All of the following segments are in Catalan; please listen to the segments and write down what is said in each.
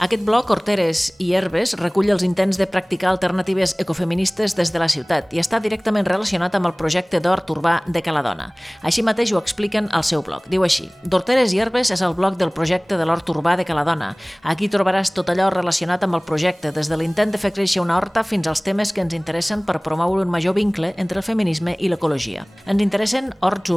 Aquest blog, Horteres i Herbes, recull els intents de practicar alternatives ecofeministes des de la ciutat i està directament relacionat amb el projecte d'hort urbà de Caladona. Així mateix ho expliquen al seu blog. Diu així, D'Horteres i Herbes és el blog del projecte de l'hort urbà de Caladona. Aquí trobaràs tot allò relacionat amb el projecte, des de l'intent de fer créixer una horta fins als temes que ens interessen per promoure un major vincle entre el feminisme i l'ecologia. Ens interessen horts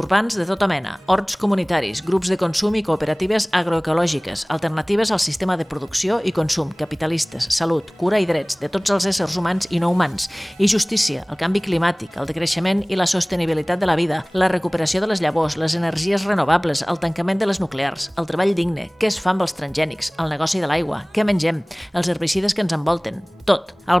urbans de tota mena, horts comunitaris, grups de consum i cooperatives agroecològiques, alternatives al sistema de producció i consum, capitalistes, salut, cura i drets de tots els éssers humans i no humans, i justícia, el canvi climàtic, el decreixement i la sostenibilitat de la vida, la recuperació de les llavors, les energies renovables, el tancament de les nuclears, el treball digne, què es fa amb els transgènics, el negoci de l'aigua, què mengem, els herbicides que ens envolten, tot. El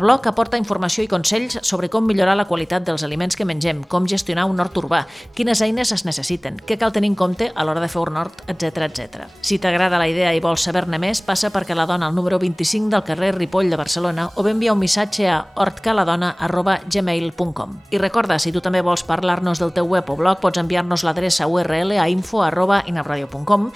blog aporta informació i consells sobre com millorar la qualitat dels aliments que mengem, com gestionar un hort urbà, quines eines es necessiten, què cal tenir en compte a l'hora de fer un hort, etc etc. Si t'agrada la idea i vols saber-ne més, passa perquè la dona al número 25 del carrer Ripoll de Barcelona o bé envia un missatge a hortcaladona.gmail.com. I recorda, si tu també vols parlar-nos del teu web o blog, pots enviar-nos l'adreça URL a info.inauradio.com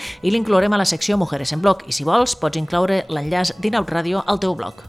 i l'inclourem a la secció Mujeres en Blog i si vols pots incloure l'enllaç d'Inaut Ràdio al teu blog.